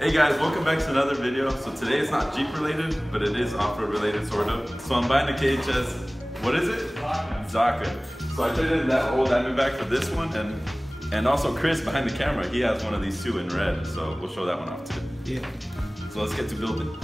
Hey guys, welcome back to another video. So today it's not Jeep related, but it is off-road related sort of. So I'm buying a KHS, what is it? Zaca. So I traded that old Diamondback for this one and and also Chris behind the camera, he has one of these two in red. So we'll show that one off too. Yeah. So let's get to building.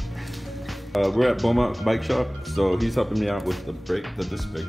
Uh, we're at Beaumont Bike Shop, so he's helping me out with the brake, the disc brake,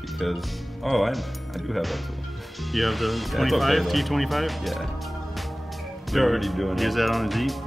because oh, I I do have that tool. You have the Yeah, 25, it's okay, T25? Yeah. They're already doing Use it. that on a Jeep?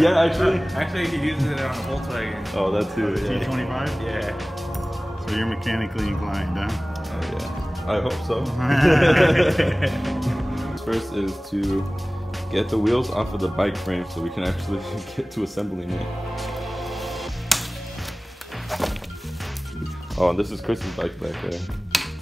yeah, actually. Actually, he uses it on a Volkswagen. Oh, that too. Yeah. T25? Yeah. So you're mechanically inclined, huh? Oh, yeah. I hope so. First is to get the wheels off of the bike frame so we can actually get to assembling it. Oh, and this is Chris's bike back there.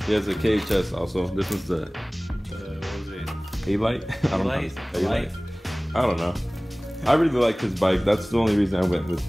He has a KHS also. This is the A light. I don't Alite? know. Alite. I don't know. I really like his bike. That's the only reason I went with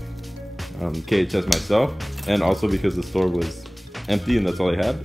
um, KHS myself, and also because the store was empty and that's all I had.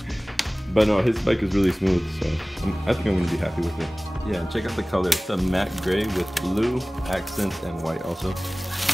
but no, his bike is really smooth, so I'm, I think I'm gonna be happy with it. Yeah, and check out the color. It's a matte gray with blue accents and white also.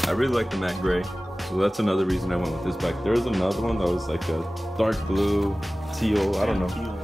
I really like the matte gray, so that's another reason I went with this bike. There was another one that was like a dark blue, teal. I don't know.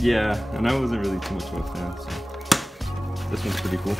Yeah, and I wasn't really too much of a fan. So this one's pretty cool.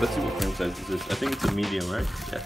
Let's see what frame size this is. I think it's a medium, right? Yeah.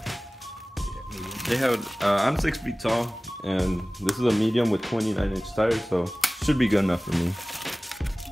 They have. Uh, I'm six feet tall, and this is a medium with 29 inch tires, so should be good enough for me.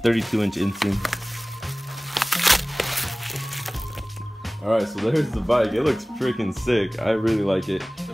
32 inch inseam. All right, so there's the bike. It looks freaking sick. I really like it. So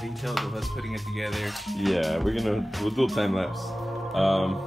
we didn't show the details of us putting it together. Yeah, we're gonna we'll do a time lapse. Um,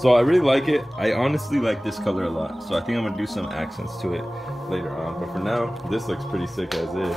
so I really like it. I honestly like this color a lot. So I think I'm gonna do some accents to it later on. But for now, this looks pretty sick as is.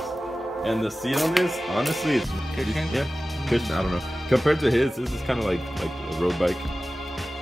And the seat on this, honestly, it's Cushion? Yeah, cushion. I don't know. Compared to his, this is kind of like like a road bike.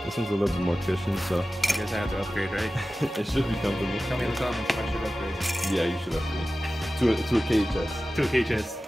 This one's a little bit more cushion, so I guess I have to upgrade, right? it should be comfortable. Tell me in the comments if I should upgrade. Yeah, you should upgrade to a to a KHS. Two KHS.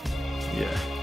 Yeah.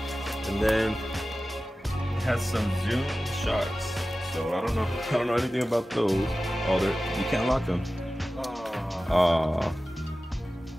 And then it has some zoom shocks. So I don't know. I don't know anything about those. Oh, they're you can't lock them. Oh. Aw,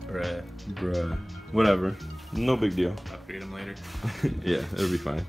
Bruh. bruh. Whatever. No big deal. Upgrade him later. yeah, it'll be fine.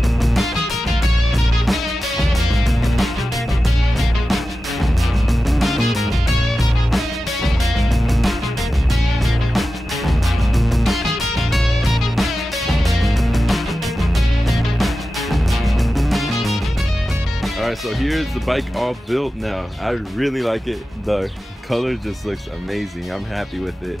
All right, so here's the bike all built now. I really like it. The color just looks amazing. I'm happy with it.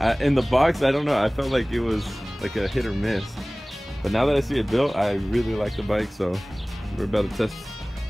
I, in the box, I don't know. I felt like it was like a hit or miss. But now that I see it built, I really like the bike. So we're about to test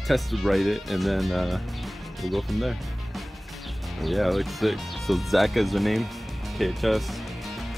test ride it, and then uh, we'll go from there. Yeah, it looks sick. So Zaca is the name. KHS.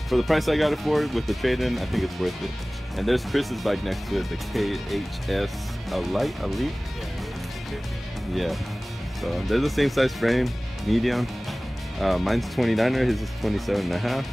For the price I got it for, with the trade-in, I think it's worth it. And there's Chris's bike next to it, the KHS Elite. Elite. Yeah. So they're the same size frame, medium. Uh, mine's 29er, his is 27 and a half.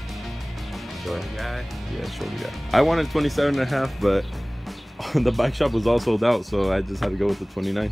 So Guy. yeah, shorty guy. I wanted 27 and a half, but the bike shop was all sold out, so I just had to go with the 29.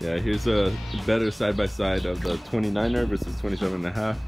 Yeah, here's a better side by side of the 29er versus 27 and a half.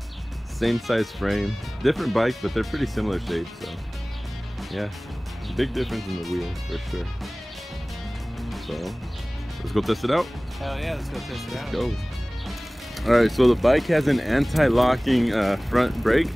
Same size frame, different bike, but they're pretty similar shapes. So yeah, big difference in the wheels for sure. So let's go test it out. Hell yeah, let's go test it out. Go. All right, so the bike has an anti-locking uh, front brake.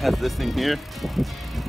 Has this thing here.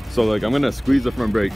So like I'm gonna squeeze the front brake,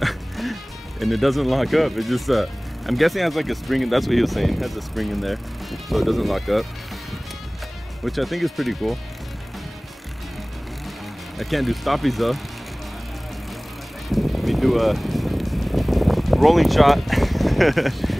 and it doesn't lock up. It just uh, I'm guessing it has like a spring. in- That's what he was saying. It has a spring in there, so it doesn't lock up, which I think is pretty cool. I can't do stoppies though. Let me do a rolling shot.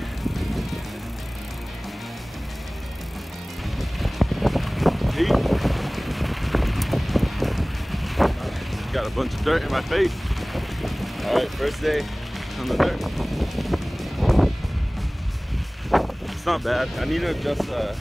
bunch of dirt in my face. All right, first day on the dirt. It's not bad. I need to adjust. Uh,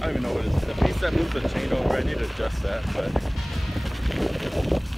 I don't even know what it is. The piece that moves the chain over, I need to adjust that, but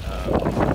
um,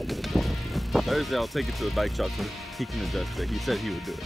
Thursday I'll take it to the bike shop so he can adjust it. He said he would do it.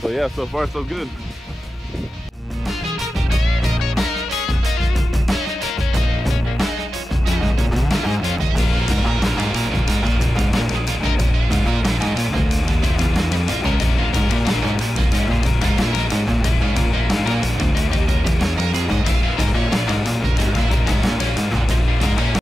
So yeah, so far so good.